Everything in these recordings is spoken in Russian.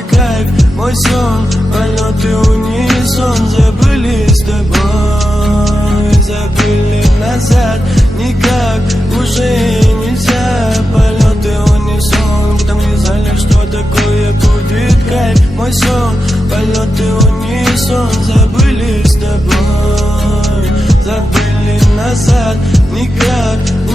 Мой кайф, мой сон, полеты унисон Забыли с тобой, забыли назад Никак уже нельзя Полеты унисон, потому не знали, что такое будет кайф Мой сон, полеты унисон Забыли с тобой, забыли назад Никак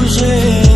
уже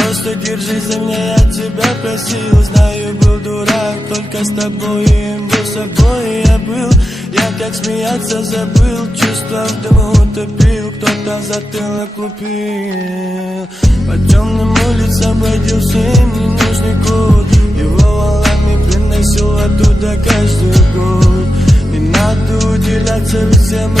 просто держись за меня, я тебя просил. Знаю, был дурак, только с тобой и был собой. Я был Я как смеяться забыл, чувства в дыму утопил Кто-то затылок лупил По темным улицам бродился им ненужный код Его валами приносил оттуда каждый год. Не надо уделяться, ведь все мы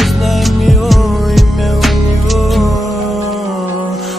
знаем его Имя у него.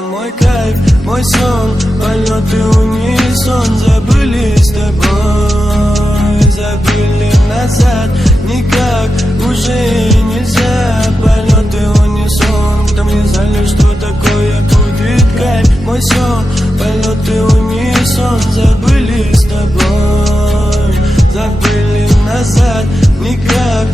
Мой кайф, мой сон Полеты унисон Забыли с тобой. Забыли назад Никак уже нельзя. Полеты унисон Там не знали, что такое будет кайф Мой сон Полеты унисон Забыли с тобой. Забыли назад Никак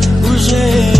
уже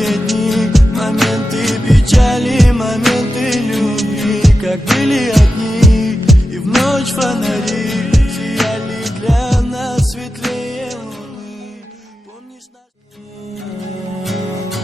счастливые дни Моменты печали, моменты любви Как были одни И в ночь фонари Сияли для нас светлее луны. Помнишь наш...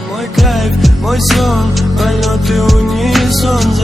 Мой кайф, мой сон Полеты унисон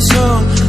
знали,